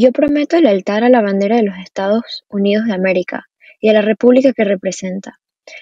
Yo prometo lealtad a la bandera de los Estados Unidos de América y a la república que representa,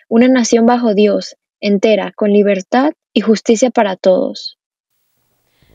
una nación bajo Dios, entera, con libertad y justicia para todos.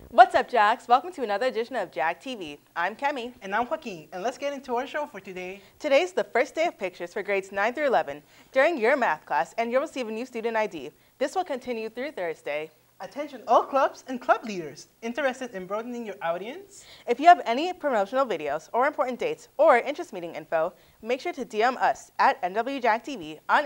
What's up, Jacks? Welcome to another edition of Jack TV. I'm Kemi. And I'm Joaquin, and let's get into our show for today. Today's the first day of pictures for grades 9 through 11 during your math class, and you'll receive a new student ID. This will continue through Thursday. Attention all clubs and club leaders interested in broadening your audience. If you have any promotional videos or important dates or interest meeting info, make sure to DM us at NWJagTV on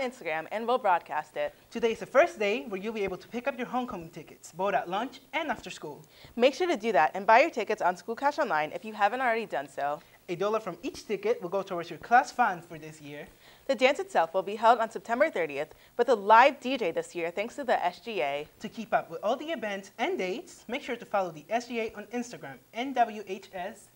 Instagram and we'll broadcast it. Today is the first day where you'll be able to pick up your homecoming tickets, both at lunch and after school. Make sure to do that and buy your tickets on School Cash Online if you haven't already done so. A dollar from each ticket will go towards your class fund for this year. The dance itself will be held on September 30th with a live DJ this year thanks to the SGA. To keep up with all the events and dates, make sure to follow the SGA on Instagram, NWHS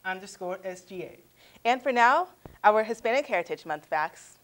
underscore SGA. And for now, our Hispanic Heritage Month facts.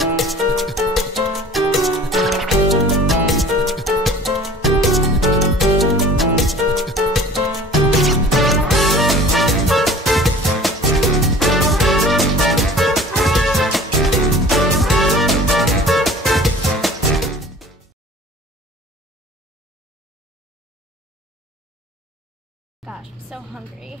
Gosh, I'm so hungry.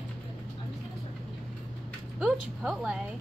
Ooh, Chipotle.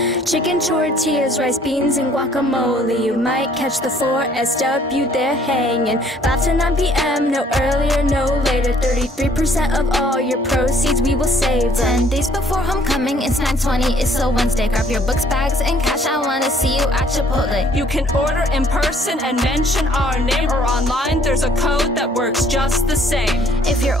Chicken tortillas, rice beans, and guacamole. You might catch the 4SW there hanging. 5 to 9 p.m., no earlier, no later. 33% of all your proceeds we will save. 10 days before homecoming, it's 920, it's a Wednesday. Grab your books, bags, and cash. I wanna see you at Chipotle. You can order in person and mention our name or online. There's a code that works just the same. If you're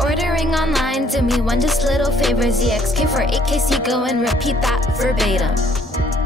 ordering online, do me one just little favor. ZXK for 8KC, go and repeat that verbatim.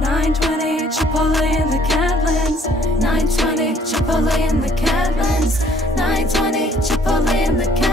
920 Chipotle in the Kentlands. 920 Chipotle in the Kentlands. 920 Chipotle in the Kentlands.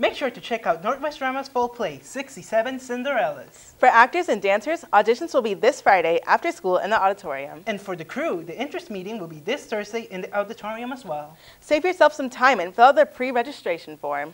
Make sure to check out Northwest Drama's full play, 67 Cinderellas. For actors and dancers, auditions will be this Friday after school in the auditorium. And for the crew, the interest meeting will be this Thursday in the auditorium as well. Save yourself some time and fill out the pre-registration form.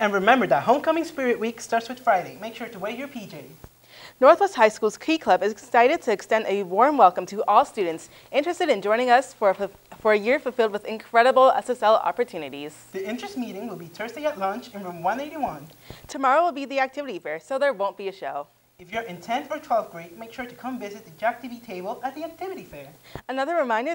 And remember that Homecoming Spirit Week starts with Friday. Make sure to wear your PJs. Northwest High School's Key Club is excited to extend a warm welcome to all students interested in joining us for a, for a year fulfilled with incredible SSL opportunities. The interest meeting will be Thursday at lunch in room 181. Tomorrow will be the activity fair, so there won't be a show. If you're in 10th or 12th grade, make sure to come visit the Jag TV table at the activity fair. Another reminder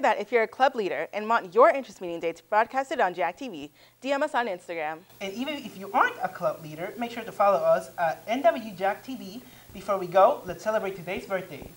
that if you're a club leader and want your interest meeting dates broadcasted on Jag TV, DM us on Instagram. And even if you aren't a club leader, make sure to follow us at NW Jag TV. Before we go, let's celebrate today's birthdays.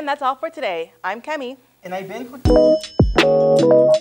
And that's all for today. I'm Kemi. And I've been.